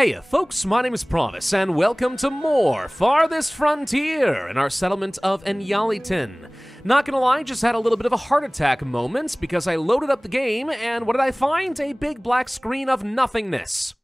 Hey, folks, my name is Pravus, and welcome to more Farthest Frontier in our settlement of Enyaliton. Not gonna lie, just had a little bit of a heart attack moment because I loaded up the game, and what did I find? A big black screen of nothingness.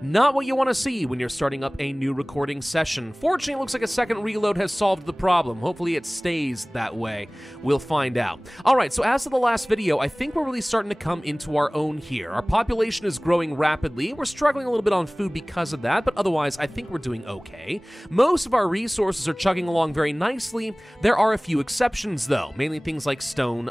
Not what you want to see when you're starting up a new recording session. Fortunately, it looks like a second reload has solved the problem. Hopefully it stays that way. We'll find out. Alright, so as of the last video, I think we're really starting to come into our own here. Our population is growing rapidly. We're struggling a little bit on food because of that, but otherwise I think we're doing okay. Most of our resources are chugging along very nicely. There are a few exceptions though, mainly things like stone,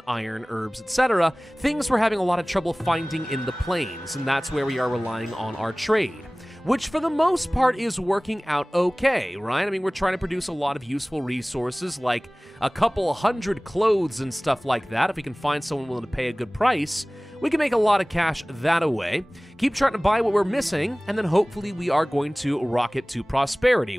iron, herbs, etc. Things we're having a lot of trouble finding in the plains, and that's where we are relying on our trade which for the most part is working out okay, right? I mean, we're trying to produce a lot of useful resources like a couple hundred clothes and stuff like that. If we can find someone willing to pay a good price, we can make a lot of cash that away. Keep trying to buy what we're missing, and then hopefully we are going to rocket to prosperity.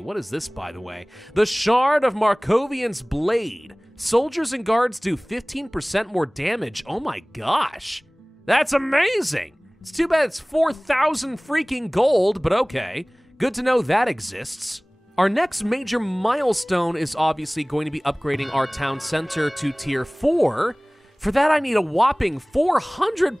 What is this, by the way? The Shard of Markovian's Blade. Soldiers and guards do 15% more damage. Oh my gosh. That's amazing. It's too bad it's 4,000 freaking gold, but okay. Good to know that exists. Our next major milestone is obviously going to be upgrading our town center to tier 4. For that, I need a whopping 400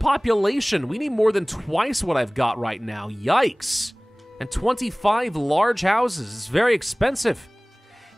population. We need more than twice what I've got right now. Yikes. And 25 large houses is very expensive.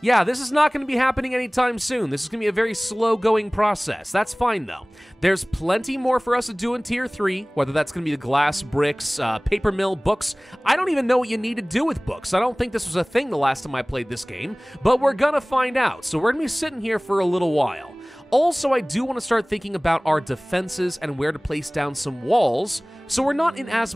Yeah, this is not going to be happening anytime soon. This is going to be a very slow going process. That's fine though. There's plenty more for us to do in Tier 3, whether that's going to be the glass, bricks, uh, paper mill, books. I don't even know what you need to do with books. I don't think this was a thing the last time I played this game, but we're going to find out. So we're going to be sitting here for a little while. Also, I do want to start thinking about our defenses and where to place down some walls, so we're not in as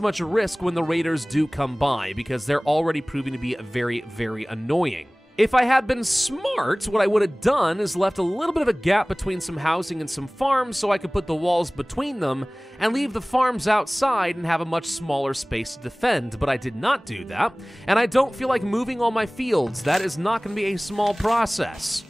much risk when the raiders do come by, because they're already proving to be very, very annoying. If I had been smart, what I would have done is left a little bit of a gap between some housing and some farms so I could put the walls between them and leave the farms outside and have a much smaller space to defend, but I did not do that, and I don't feel like moving all my fields. That is not going to be a small process.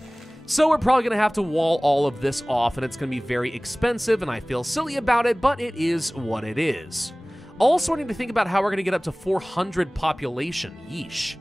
So we're probably going to have to wall all of this off, and it's going to be very expensive, and I feel silly about it, but it is what it is. Also, I need to think about how we're going to get up to 400 population. Yeesh.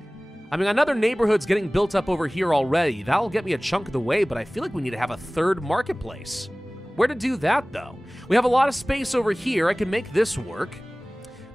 I mean, another neighborhood's getting built up over here already. That'll get me a chunk of the way, but I feel like we need to have a third marketplace. Where to do that, though? We have a lot of space over here. I can make this work.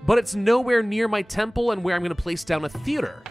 But it's nowhere near my temple and where I'm going to place down a theater.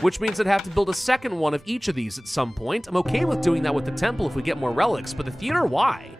Which means I'd have to build a second one of each of these at some point. I'm okay with doing that with the temple if we get more relics, but the theater, why?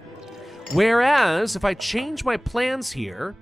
Whereas, if I change my plans here,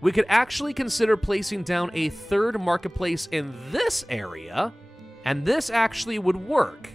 we could actually consider placing down a third marketplace in this area and this actually would work.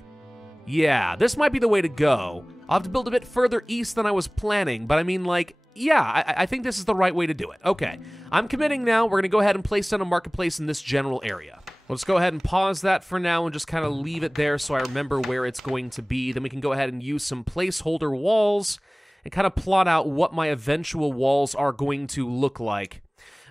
Yeah, this might be the way to go. I'll have to build a bit further east than I was planning, but I mean, like, yeah, I, I think this is the right way to do it. Okay, I'm committing now. We're going to go ahead and place down a marketplace in this general area. Let's go ahead and pause that for now and just kind of leave it there so I remember where it's going to be. Then we can go ahead and use some placeholder walls and kind of plot out what my eventual walls are going to look like.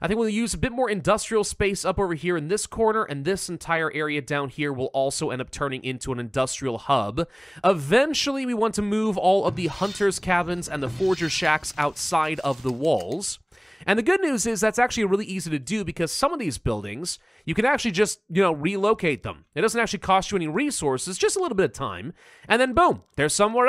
I think we'll use a bit more industrial space up over here in this corner, and this entire area down here will also end up turning into an industrial hub. Eventually, we want to move all of the hunter's cabins and the forger shacks outside of the walls. And the good news is that's actually really easy to do because some of these buildings, you can actually just, you know, relocate them. It doesn't actually cost you any resources, just a little bit of time. And then boom, they're somewhere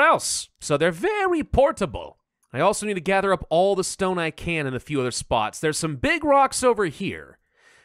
else. So they're very portable. I also need to gather up all the stone I can in a few other spots. There's some big rocks over here,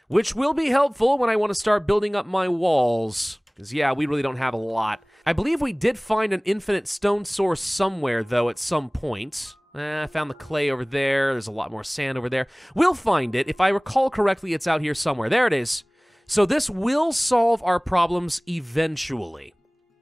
which will be helpful when I want to start building up my walls. Because, yeah, we really don't have a lot. I believe we did find an infinite stone source somewhere, though, at some point. Eh, I found the clay over there. There's a lot more sand over there. We'll find it. If I recall correctly, it's out here somewhere. There it is. So this will solve our problems eventually.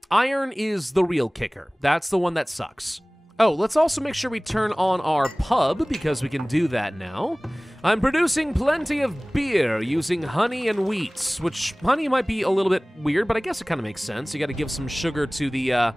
Iron is the real kicker. That's the one that sucks. Oh, let's also make sure we turn on our pub, because we can do that now. I'm producing plenty of beer using honey and wheat, which honey might be a little bit weird, but I guess it kind of makes sense. You got to give some sugar to the uh,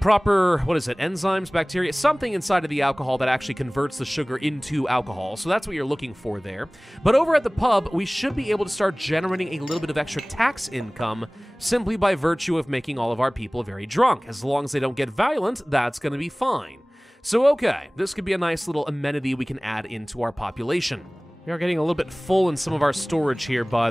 proper, what is it, enzymes, bacteria, something inside of the alcohol that actually converts the sugar into alcohol. So that's what you're looking for there. But over at the pub, we should be able to start generating a little bit of extra tax income simply by virtue of making all of our people very drunk. As long as they don't get violent, that's going to be fine. So okay, this could be a nice little amenity we can add into our population. We are getting a little bit full in some of our storage here, by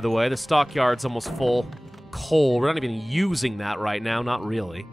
the way. The stockyard's almost full. Coal, we're not even using that right now, not really.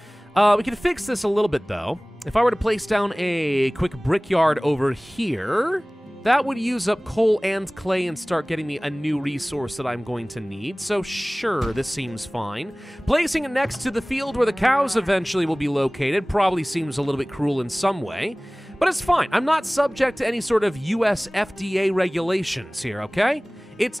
Uh, we can fix this a little bit, though. If I were to place down a quick brickyard over here, that would use up coal and clay and start getting me a new resource that I'm going to need, so sure, this seems fine. Placing it next to the field where the cows eventually will be located probably seems a little bit cruel in some way, but it's fine. I'm not subject to any sort of US FDA regulations here, okay? It's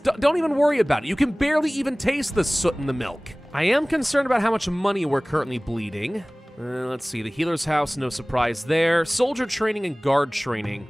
don't even worry about it. You can barely even taste the soot in the milk. I am concerned about how much money we're currently bleeding. Uh, let's see, the healer's house, no surprise there. Soldier training and guard training.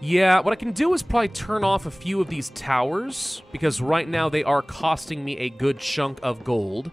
Yeah, what I can do is probably turn off a few of these towers, because right now they are costing me a good chunk of gold.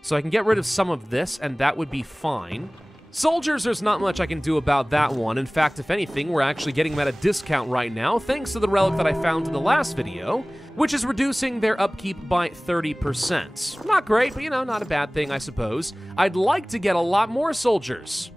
So I can get rid of some of this, and that would be fine. Soldiers, there's not much I can do about that one. In fact, if anything, we're actually getting them at a discount right now, thanks to the relic that I found in the last video, which is reducing their upkeep by 30%. Not great, but you know, not a bad thing, I suppose. I'd like to get a lot more soldiers.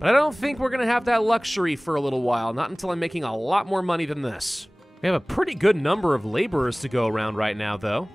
But I don't think we're to have that luxury for a little while, not until I'm making a lot more money than this. We have a pretty good number of laborers to go around right now, though.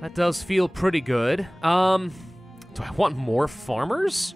That does feel pretty good. Um, do I want more farmers?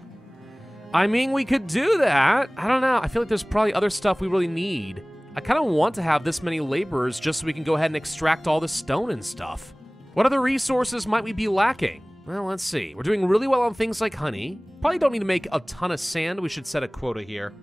I mean, we could do that. I don't know. I feel like there's probably other stuff we really need. I kind of want to have this many laborers just so we can go ahead and extract all the stone and stuff. What other resources might we be lacking? Well, let's see. We're doing really well on things like honey. Probably don't need to make a ton of sand. We should set a quota here.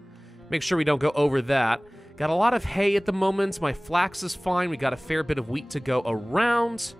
Make sure we don't go over that. Got a lot of hay at the moment. My flax is fine. We got a fair bit of wheat to go around.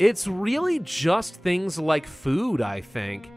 It's really just things like food, I think.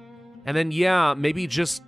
And then, yeah, maybe just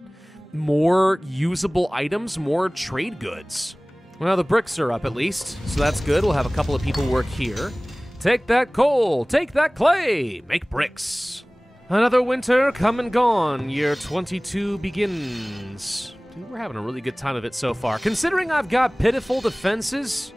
more usable items, more trade goods. Well, the bricks are up at least, so that's good. We'll have a couple of people work here. Take that coal, take that clay, make bricks. Another winter come and gone. Year 22 begins. Dude, we're having a really good time of it so far. Considering I've got pitiful defenses,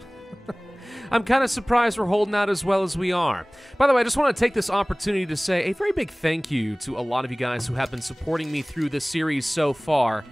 I'm kind of surprised we're holding out as well as we are. By the way, I just want to take this opportunity to say a very big thank you to a lot of you guys who have been supporting me through this series so far.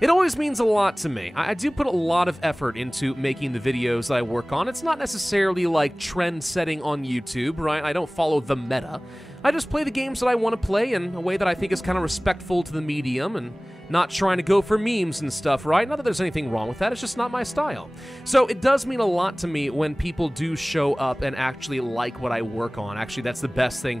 It always means a lot to me. I, do put a lot of effort into making the videos I work on. It's not necessarily like trend setting on YouTube, right? I don't follow the meta. I just play the games that I want to play in a way that I think is kind of respectful to the medium and not trying to go for memes and stuff, right? Not that there's anything wrong with that, it's just not my style. So it does mean a lot to me when people do show up and actually like what I work on. Actually, that's the best thing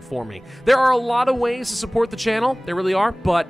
for me. There are a lot of ways to support the channel, there really are, but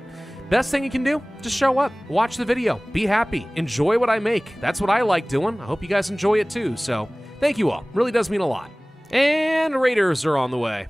Best thing you can do, just show up, watch the video, be happy, enjoy what I make. That's what I like doing. I hope you guys enjoy it too. So, thank you all. Really does mean a lot. And Raiders are on the way.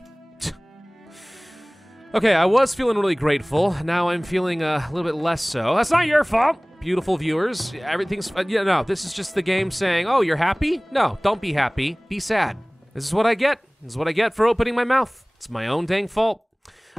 Okay, I was feeling really grateful. Now I'm feeling a little bit less so. That's not your fault, beautiful viewers. Everything's... Uh, yeah, no, this is just the game saying, oh, you're happy? No, don't be happy. Be sad. This is what I get. This is what I get for opening my mouth. It's my own dang fault.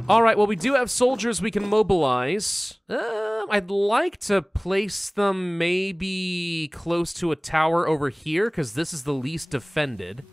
All right, well, we do have soldiers we can mobilize. Uh, I'd like to place them maybe close to a tower over here, because this is the least defended.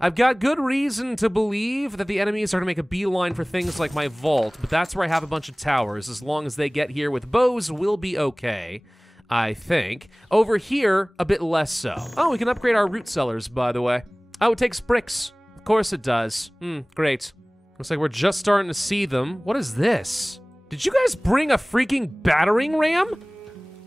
I've got good reason to believe that the enemies are going to make a beeline for things like my vault, but that's where I have a bunch of towers. As long as they get here with bows, we'll be okay, I think. Over here, a bit less so. Oh, we can upgrade our root cellars, by the way. Oh, it takes bricks. Of course it does. Hmm, great. Looks like we're just starting to see them. What is this? Did you guys bring a freaking battering ram?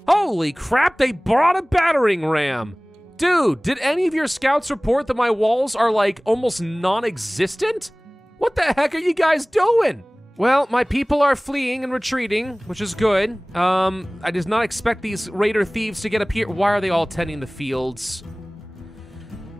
Holy crap, they brought a battering ram! Dude, did any of your scouts report that my walls are like almost non-existent? What the heck are you guys doing? Well, my people are fleeing and retreating, which is good. Um, I did not expect these raider thieves to get up here. Why are they all tending the fields?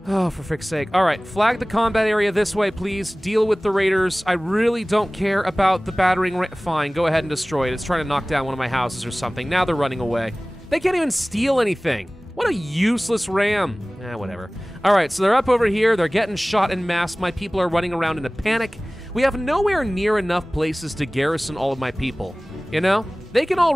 Oh, for frick's sake. All right, flag the combat area this way, please. Deal with the raiders. I really don't care about the battering Fine, go ahead and destroy it. It's trying to knock down one of my houses or something. Now they're running away. They can't even steal anything. What a useless ram. Eh, whatever. All right, so they're up over here. They're getting shot in mass. My people are running around in a panic. We have nowhere near enough places to garrison all of my people. You know? They can all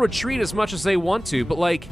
retreat as much as they want to, but like,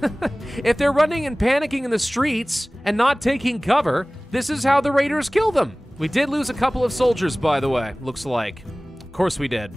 if they're running and panicking in the streets and not taking cover, this is how the raiders kill them. We did lose a couple of soldiers, by the way, looks like. Of course we did.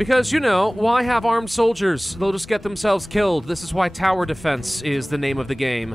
Because, you know, why have armed soldiers? They'll just get themselves killed. This is why tower defense is the name of the game.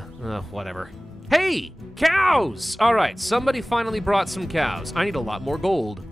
Whatever. Hey, cows! All right, somebody finally brought some cows. I need a lot more gold.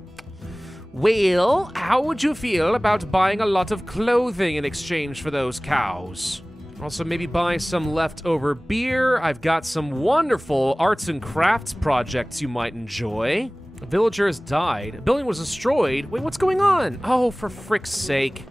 Well, how would you feel about buying a lot of clothing in exchange for those cows? Also, maybe buy some leftover beer. I've got some wonderful arts and crafts projects you might enjoy. Villager has died. A building was destroyed. Wait, what's going on? Oh, for frick's sake.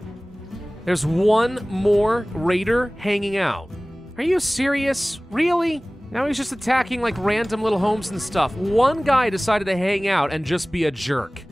There's one more raider hanging out. Are you serious? Really? Now he's just attacking like random little homes and stuff. One guy decided to hang out and just be a jerk.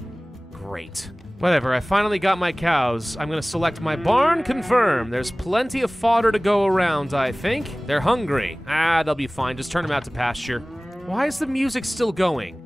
Great. Whatever, I finally got my cows. I'm gonna select my barn, confirm. There's plenty of fodder to go around, I think. They're hungry. Ah, they'll be fine. Just turn them out to pasture. Why is the music still going?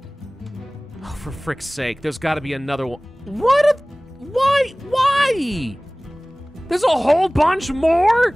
Oh, for frick's sake, there's gotta be another one. What? A, why? Why? There's a whole bunch more?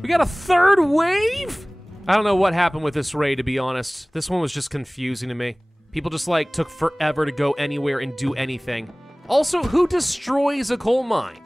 We got a third wave? I don't know what happened with this raid, to be honest. This one was just confusing to me. People just, like, took forever to go anywhere and do anything. Also, who destroys a coal mine?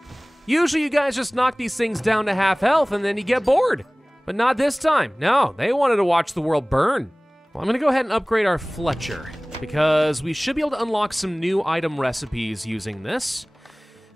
Usually you guys just knock these things down to half health and then you get bored. But not this time. No, they wanted to watch the world burn. Well, I'm gonna go ahead and upgrade our Fletcher because we should be able to unlock some new item recipes using this.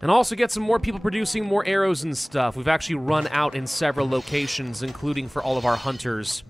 And also get some more people producing more arrows and stuff. We've actually run out in several locations, including for all of our hunters.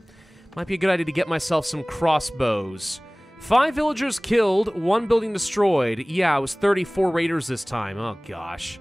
Might be a good idea to get myself some crossbows. Five villagers killed, one building destroyed. Yeah, it was 34 raiders this time. Oh, gosh.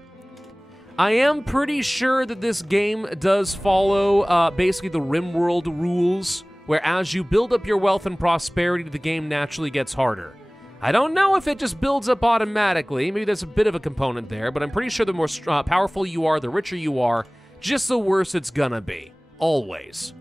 I am pretty sure that this game does follow uh, basically the RimWorld rules, where as you build up your wealth and prosperity, the game naturally gets harder. I don't know if it just builds up automatically. Maybe there's a bit of a component there, but I'm pretty sure the more uh, powerful you are, the richer you are, just the worse it's gonna be. Always.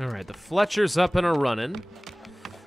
All right, the Fletcher's up and a running.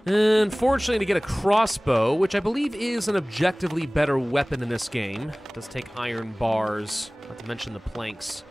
Unfortunately, to get a crossbow, which I believe is an objectively better weapon in this game, does take iron bars, not to mention the planks.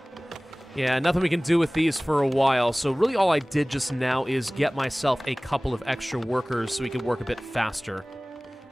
Yeah, nothing we can do with these for a while, so really all I did just now is get myself a couple of extra workers so we could work a bit faster.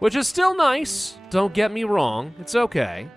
Which is still nice, don't get me wrong, it's okay.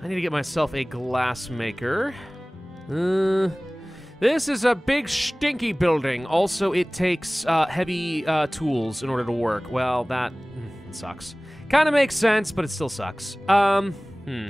I need to get myself a glass maker. Uh, this is a big stinky building. Also, it takes uh, heavy uh, tools in order to work. Well, that mm, sucks. Kind of makes sense, but it still sucks. Um, hmm.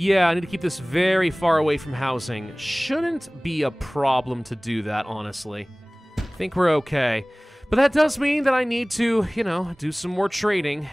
Yeah, I need to keep this very far away from housing. Shouldn't be a problem to do that, honestly. I think we're okay. But that does mean that I need to, you know, do some more trading.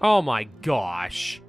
Oh my gosh.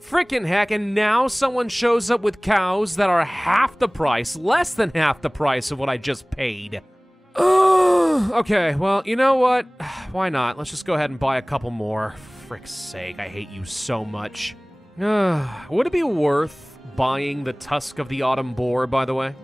Frickin' heck, and now someone shows up with cows that are half the price, less than half the price of what I just paid. okay, well, you know what? Why not? Let's just go ahead and buy a couple more. Frick's sake, I hate you so much. Would it be worth buying the Tusk of the Autumn Boar, by the way?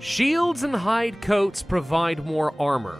Shields and hide coats provide more armor.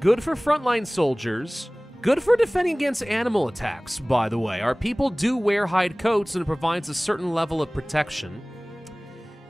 Good for frontline soldiers. Good for defending against animal attacks, by the way. Our people do wear hide coats and it provides a certain level of protection.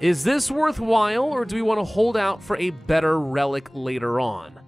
Is this worthwhile, or do we want to hold out for a better relic later on?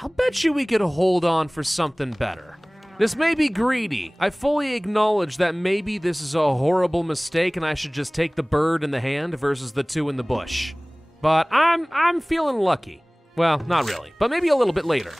I'll bet you we could hold on for something better. This may be greedy. I fully acknowledge that maybe this is a horrible mistake and I should just take the bird in the hand versus the two in the bush. But I'm I'm feeling lucky. Well, not really, but maybe a little bit later.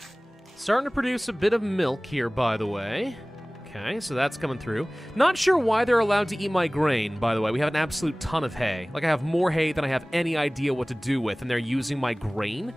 Starting to produce a bit of milk here, by the way. Okay, so that's coming through. Not sure why they're allowed to eat my grain, by the way. We have an absolute ton of hay. Like, I have more hay than I have any idea what to do with, and they're using my grain?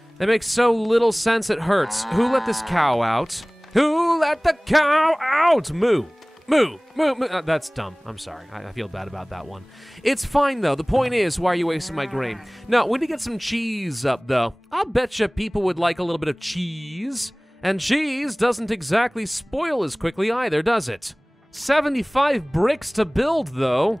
That makes so little sense it hurts. Who let this cow out? Who the cow out? Moo. Moo, moo, moo. Uh, that's dumb. I'm sorry. I, I, feel bad about that one. It's fine, though. The point is, why are you wasting my grain? Now, we need to get some cheese up, though. I'll betcha people would like a little bit of cheese. And cheese doesn't exactly spoil as quickly either, does it? 75 bricks to build, though.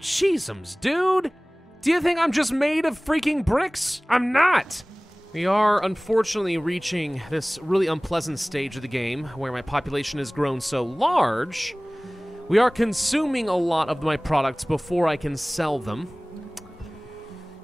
Cheesums, dude. Do you think I'm just made of freaking bricks? I'm not. We are unfortunately reaching this really unpleasant stage of the game where my population has grown so large we are consuming a lot of my products before I can sell them.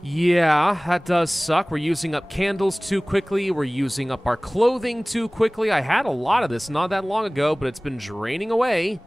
Yeah, that does suck. We're using up candles too quickly. We're using up our clothing too quickly. I had a lot of this not that long ago, but it's been draining away.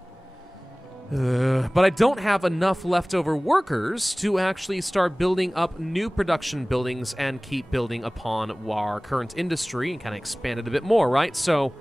Uh, but I don't have enough leftover workers to actually start building up new production buildings and keep building upon our current industry and kind of expand it a bit more, right? So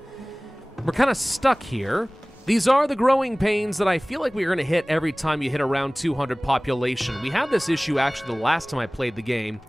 we're kind of stuck here. These are the growing pains that I feel like we're going to hit every time you hit around 200 population. We had this issue actually the last time I played the game,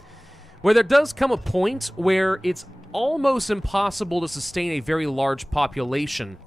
where there does come a point where it's almost impossible to sustain a very large population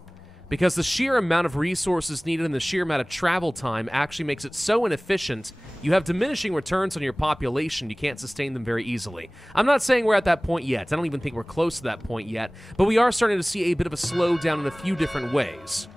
because the sheer amount of resources needed and the sheer amount of travel time actually makes it so inefficient. You have diminishing returns on your population, you can't sustain them very easily. I'm not saying we're at that point yet, I don't even think we're close to that point yet, but we are starting to see a bit of a slowdown in a few different ways.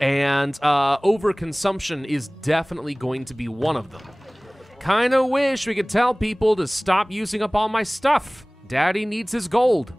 And uh, overconsumption is definitely going to be one of them. Kinda wish we could tell people to stop using up all my stuff. Daddy needs his gold.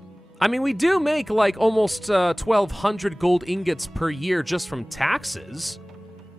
I mean, we do make like almost uh, 1,200 gold ingots per year just from taxes,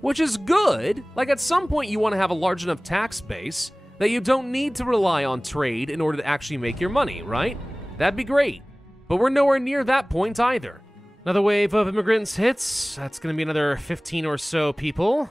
which is good. Like, at some point, you want to have a large enough tax base that you don't need to rely on trade in order to actually make your money, right? That'd be great. But we're nowhere near that point either. Another wave of immigrants hits. That's going to be another 15 or so people.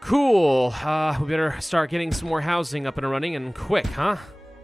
Cool. Uh, we better start getting some more housing up and running and quick, huh?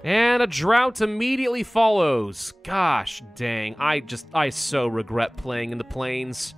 And a drought immediately follows. Gosh dang, I just, I so regret playing in the plains.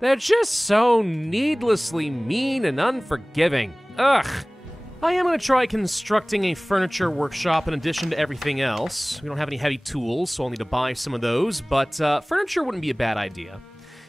They're just so needlessly mean and unforgiving. Ugh. I am going to try constructing a furniture workshop in addition to everything else. We don't have any heavy tools, so I'll need to buy some of those, but uh, furniture wouldn't be a bad idea.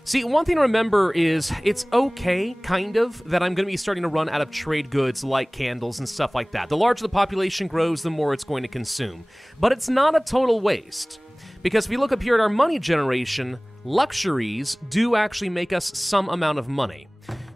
See, one thing to remember is it's okay, kind of, that I'm going to be starting to run out of trade goods like candles and stuff like that. The larger the population grows, the more it's going to consume. But it's not a total waste. Because if we look up here at our money generation, luxuries do actually make us some amount of money.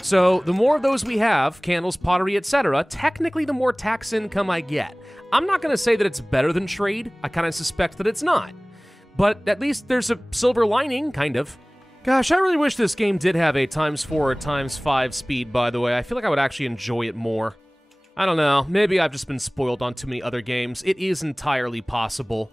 So the more of those we have, candles, pottery, etc., technically the more tax income I get. I'm not going to say that it's better than trade. I kind of suspect that it's not. But at least there's a silver lining, kind of. Gosh, I really wish this game did have a times 4 or times 5 speed, by the way. I feel like I would actually enjoy it more. I don't know, maybe I've just been spoiled on too many other games. It is entirely possible.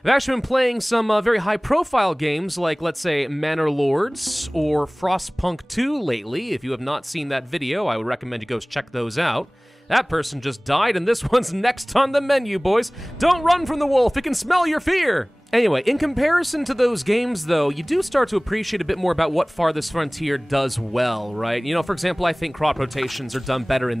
I've actually been playing some uh, very high-profile games like, let's say, Manor Lords or Frostpunk 2 lately. If you have not seen that video, I would recommend you go check those out. That person just died, and this one's next on the menu, boys. Don't run from the wolf, it can smell your fear! Anyway, in comparison to those games, though, you do start to appreciate a bit more about what Farthest Frontier does well, right? You know, for example, I think crop rotations are done better in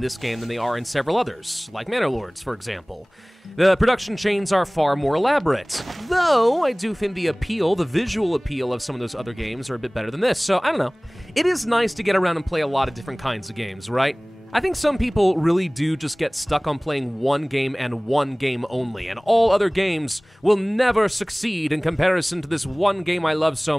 this game than they are in several others, like Manor Lords, for example. The production chains are far more elaborate, though I do think the appeal, the visual appeal of some of those other games are a bit better than this, so I don't know. It is nice to get around and play a lot of different kinds of games, right? I think some people really do just get stuck on playing one game and one game only, and all other games will never succeed in comparison to this one game I love so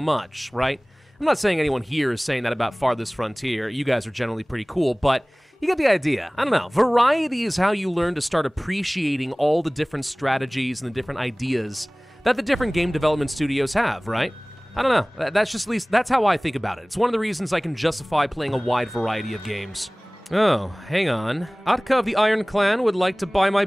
much, right? I'm not saying anyone here is saying that about Farthest Frontier. You guys are generally pretty cool, but you get the idea. I don't know. Variety is how you learn to start appreciating all the different strategies and the different ideas that the different game development studios have, right? I don't know. That's just at least that's how I think about it. It's one of the reasons I can justify playing a wide variety of games. Oh, hang on. Atka of the Iron Clan would like to buy my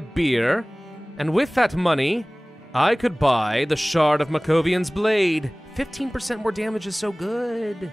beer. And with that money, I could buy the Shard of Makovian's Blade. 15% more damage is so good.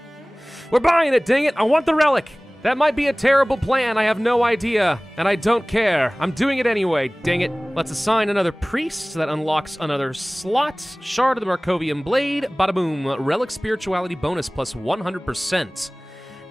We're buying it, dang it! I want the relic! That might be a terrible plan, I have no idea. And I don't care. I'm doing it anyway, dang it. Let's assign another priest. That unlocks another slot. Shard of the Markovian Blade. Bada boom. Relic Spirituality bonus plus 100%.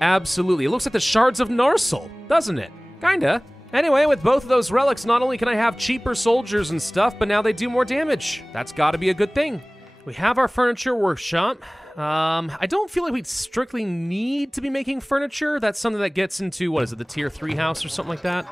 Absolutely. It looks like the shards of Narsil, doesn't it? Kinda. Anyway, with both of those relics, not only can I have cheaper soldiers and stuff, but now they do more damage. That's gotta be a good thing. We have our furniture workshop. Um, I don't feel like we strictly need to be making furniture. That's something that gets into, what is it, the tier 3 house or something like that?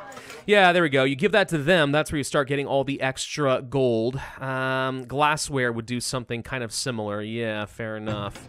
Yeah, there we go. You give that to them, that's where you start getting all the extra gold. Um, glassware would do something kind of similar. Yeah, fair enough.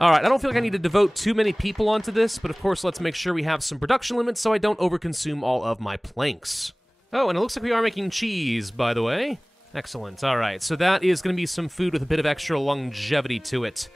All right, I don't feel like I need to devote too many people onto this, but of course, let's make sure we have some production limits so I don't overconsume all of my planks. Oh, and it looks like we are making cheese, by the way. Excellent. All right, so that is going to be some food with a bit of extra longevity to it.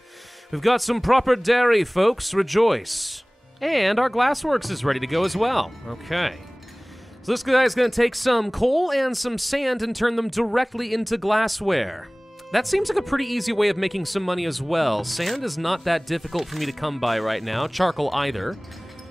We've got some proper dairy, folks. Rejoice. And our glassworks is ready to go as well. Okay. So this guy is going to take some coal and some sand and turn them directly into glassware. That seems like a pretty easy way of making some money as well. Sand is not that difficult for me to come by right now, charcoal either.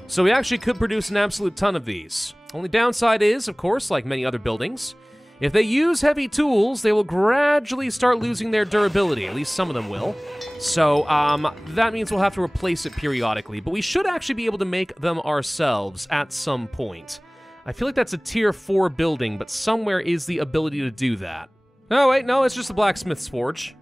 So we actually could produce an absolute ton of these. Only downside is, of course, like many other buildings, if they use heavy tools, they will gradually start losing their durability. At least some of them will. So, um, that means we'll have to replace it periodically. But we should actually be able to make them ourselves at some point. I feel like that's a tier 4 building, but somewhere is the ability to do that. Oh, wait, no, it's just a blacksmith's forge.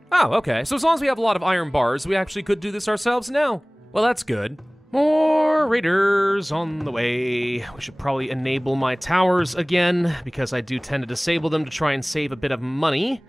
Oh, okay. So as long as we have a lot of iron bars, we actually could do this ourselves now. Well, that's good. More raiders on the way. We should probably enable my towers again, because I do tend to disable them to try and save a bit of money.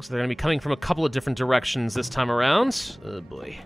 So they're going to be coming from a couple of different directions this time around. Oh boy.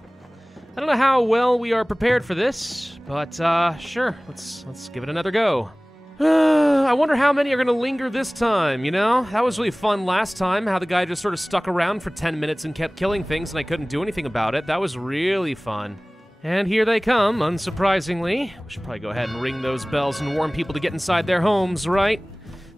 I don't know how well we are prepared for this, but uh, sure, let's let's give it another go. I wonder how many are going to linger this time, you know? That was really fun last time, how the guy just sort of stuck around for 10 minutes and kept killing things and I couldn't do anything about it. That was really fun. And here they come, unsurprisingly. We should probably go ahead and ring those bells and warn people to get inside their homes, right?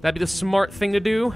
That'd be the smart thing to do.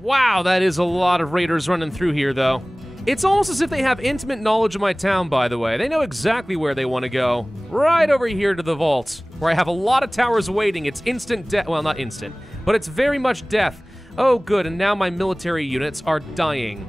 Wow, that is a lot of raiders running through here, though. It's almost as if they have intimate knowledge of my town, by the way. They know exactly where they want to go. Right over here to the vault, where I have a lot of towers waiting. It's instant death. Well, not instant, but it's very much death. Oh, good, and now my military units are dying.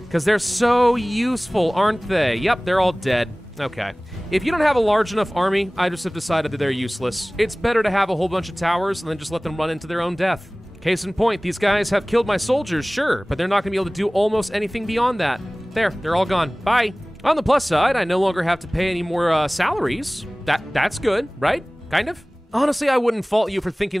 Because they're so useful, aren't they? Yep, they're all dead. Okay. If you don't have a large enough army, I just have decided that they're useless. It's better to have a whole bunch of towers and then just let them run into their own death. Case in point, these guys have killed my soldiers, sure, but they're not going to be able to do almost anything beyond that. There, they're all gone. Bye. On the plus side, I no longer have to pay any more uh, salaries. That That's good, right? Kind of? Honestly, I wouldn't fault you for thinking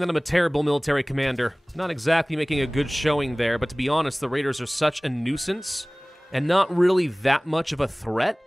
that I'm a terrible military commander. Not exactly making a good showing there, but to be honest, the Raiders are such a nuisance and not really that much of a threat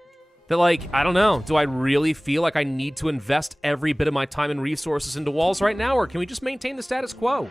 that, like, I don't know, do I really feel like I need to invest every bit of my time and resources into walls right now, or can we just maintain the status quo?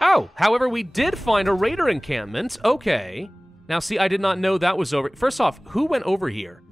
Oh, however, we did find a raider encampment. Okay. Now, see, I did not know that was over. First off, who went over here?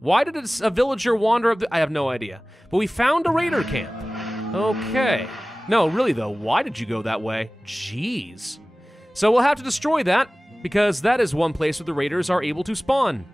Why did a villager wander up the... I have no idea. But we found a raider camp. Okay. No, really, though, why did you go that way? Jeez. So we'll have to destroy that, because that is one place where the raiders are able to spawn.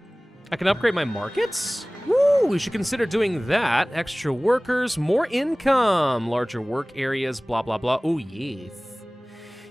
I can upgrade my markets? Woo, we should consider doing that. Extra workers, more income, larger work areas, blah, blah, blah. Oh, yes.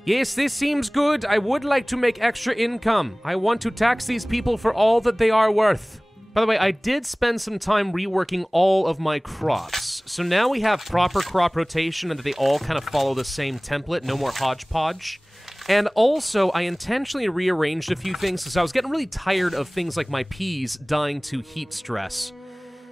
Yes, this seems good. I would like to make extra income. I want to tax these people for all that they are worth. By the way, I did spend some time reworking all of my crops. So now we have proper crop rotation and that they all kind of follow the same template, no more hodgepodge. And also, I intentionally rearranged a few things because I was getting really tired of things like my peas dying to heat stress.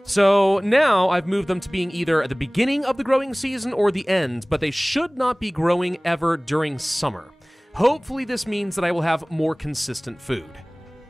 So now I've moved them to being either at the beginning of the growing season or the end, but they should not be growing ever during summer. Hopefully this means that I will have more consistent food.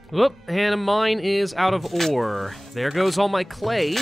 Whoop, and mine is out of ore. There goes all my clay.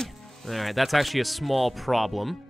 Alright, that's actually a small problem.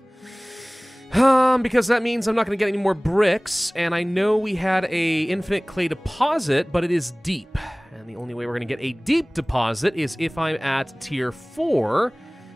Um, because that means I'm not going to get any more bricks, and I know we had a infinite clay deposit, but it is deep. And the only way we're going to get a deep deposit is if I'm at tier 4,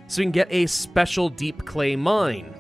so we can get a special deep clay mine.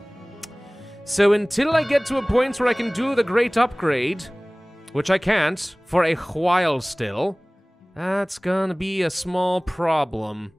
So until I get to a point where I can do the great upgrade, which I can't for a while still, that's gonna be a small problem.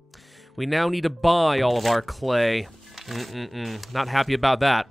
We now need to buy all of our clay. Mm-mm-mm. Not happy about that.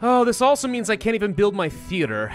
Oh, this also means I can't even build my theater.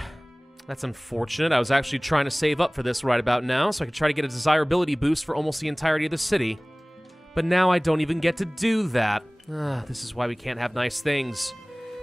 That's unfortunate. I was actually trying to save up for this right about now, so I could try to get a desirability boost for almost the entirety of the city. But now I don't even get to do that. Ah, this is why we can't have nice things.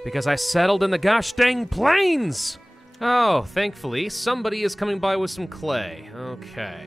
Because I settled in the gosh dang plains! Oh, thankfully, somebody is coming by with some clay. Okay.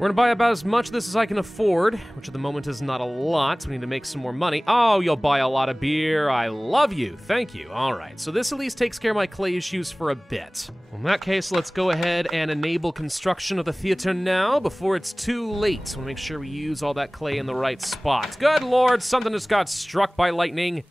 We're gonna buy about as much of this as I can afford, which at the moment is not a lot. We need to make some more money. Oh, you'll buy a lot of beer. I love you. Thank you. All right, so this at least takes care of my clay issues for a bit. In that case, let's go ahead and enable construction of the theater now before it's too late. So make sure we use all that clay in the right spot. Good lord, something just got struck by lightning.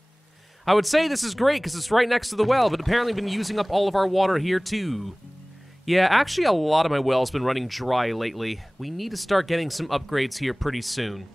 I would say this is great because it's right next to the well, but apparently we've been using up all of our water here too. Yeah, actually a lot of my well's been running dry lately. We need to start getting some upgrades here pretty soon.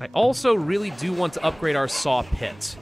I also really do want to upgrade our saw pit.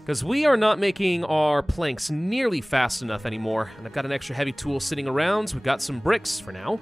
Because we are not making our planks nearly fast enough anymore. And I've got an extra heavy tool sitting around. So we've got some bricks for now.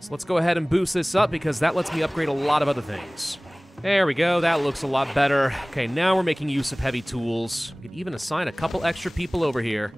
So let's go ahead and boost this up because that lets me upgrade a lot of other things. There we go, that looks a lot better. Okay, now we're making use of heavy tools. We can even assign a couple extra people over here.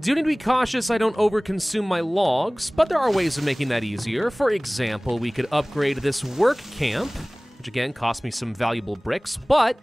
Do need to be cautious I don't overconsume my logs, but there are ways of making that easier. For example, we could upgrade this work camp, which again cost me some valuable bricks, but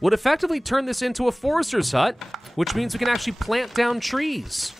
would effectively turn this into a forester's hut, which means we can actually plant down trees.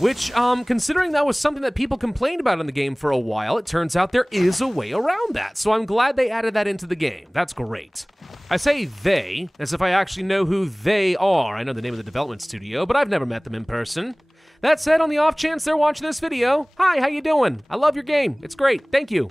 Which, um, considering that was something that people complained about in the game for a while, it turns out there is a way around that. So I'm glad they added that into the game. That's great. I say they, as if I actually know who they are. I know the name of the development studio, but I've never met them in person. That said, on the off chance they're watching this video, hi, how you doing? I love your game. It's great. Thank you.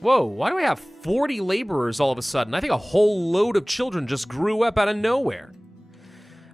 Whoa, why do I have 40 laborers all of a sudden? I think a whole load of children just grew up out of nowhere.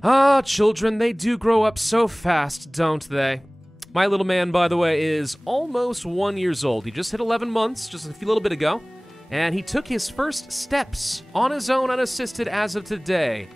Ah, children, they do grow up so fast, don't they? My little man, by the way, is almost one years old. He just hit 11 months just a few little bit ago, and he took his first steps on his own unassisted as of today.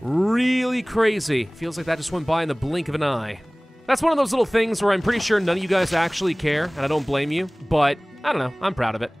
Really crazy. Feels like that just went by in the blink of an eye. That's one of those little things where I'm pretty sure none of you guys actually care, and I don't blame you, but I don't know, I'm proud of it.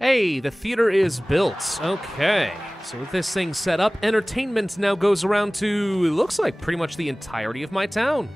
Hey, the theater is built. Okay. So with this thing set up, entertainment now goes around to, looks like pretty much the entirety of my town.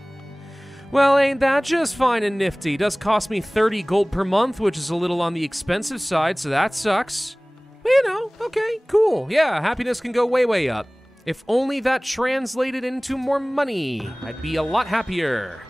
Well, ain't that just fine and nifty? Does cost me 30 gold per month, which is a little on the expensive side, so that sucks. But, you know, okay, cool. Yeah, happiness can go way, way up. If only that translated into more money, I'd be a lot happier.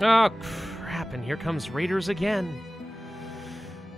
Oh, crap, and here comes Raiders again.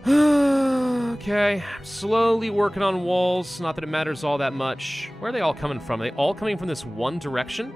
okay, I'm slowly working on walls. Not that it matters all that much. Where are they all coming from? Are they all coming from this one direction?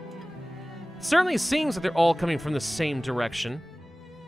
Certainly seems like they're all coming from the same direction.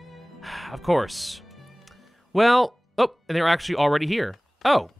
of course. Well, oh, and they're actually already here. Oh.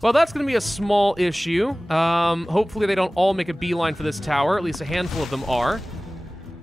Well, that's going to be a small issue. Um, hopefully they don't all make a beeline for this tower. At least a handful of them are.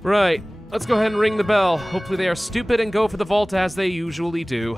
Right. Let's go ahead and ring the bell. Hopefully they are stupid and go for the vault as they usually do.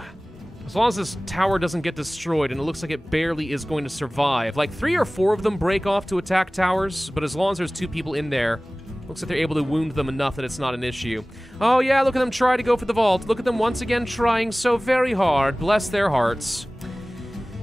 As long as this tower doesn't get destroyed, and it looks like it barely is going to survive. Like, three or four of them break off to attack towers, but as long as there's two people in there, Looks like they're able to wound them enough that it's not an issue. Oh yeah, look at them try to go for the vault. Look at them once again trying so very hard. Bless their hearts.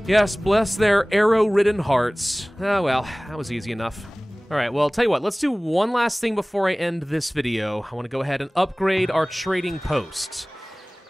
Yes, bless their arrow-ridden hearts. Oh well, that was easy enough. Alright, well, tell you what, let's do one last thing before I end this video. I want to go ahead and upgrade our trading post.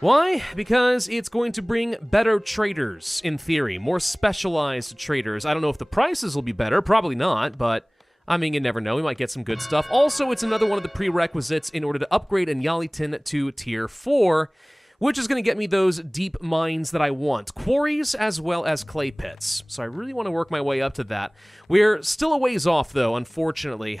Why? Because it's going to bring better traders, in theory. More specialized traders. I don't know if the prices will be better, probably not, but I mean, you never know. We might get some good stuff. Also, it's another one of the prerequisites in order to upgrade in Yalitin to Tier 4, which is going to get me those deep mines that I want. Quarries as well as clay pits. So I really want to work my way up to that. We're still a ways off, though, unfortunately.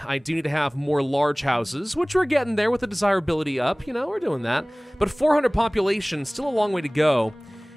I do need to have more large houses, which we're getting there with the desirability up. You know, we're doing that. But 400 population, still a long way to go.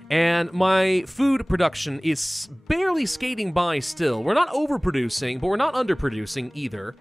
And my food production is barely skating by still. We're not overproducing, but we're not underproducing either.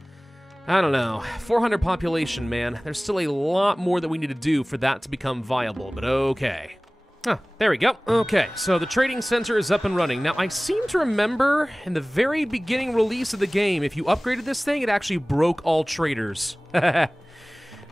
I don't know. 400 population, man. There's still a lot more that we need to do for that to become viable, but okay. Huh, there we go. Okay, so the trading center is up and running. Now, I seem to remember in the very beginning release of the game, if you upgraded this thing, it actually broke all traders. right,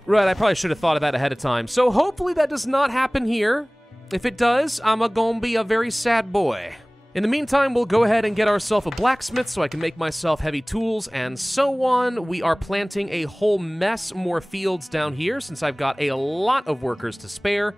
I probably should have thought of that ahead of time. So hopefully that does not happen here. If it does, I'm a gonna be a very sad boy. In the meantime, we'll go ahead and get ourselves a blacksmith so I can make myself heavy tools and so on. We are planting a whole mess more fields down here since I've got a lot of workers to spare.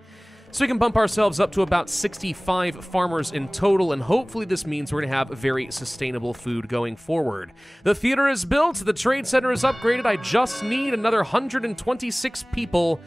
So we can bump ourselves up to about 65 farmers in total, and hopefully this means we're going to have very sustainable food going forward. The theater is built, the trade center is upgraded, I just need another 126 people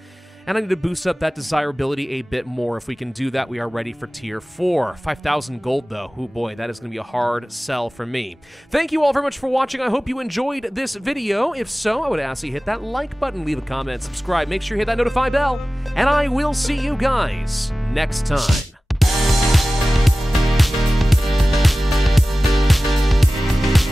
and I need to boost up that desirability a bit more. If we can do that, we are ready for tier 4. 5,000 gold, though. Oh boy, that is going to be a hard sell for me. Thank you all very much for watching. I hope you enjoyed this video. If so, I would ask you hit that like button, leave a comment, subscribe, make sure you hit that notify bell, and I will see you guys next time.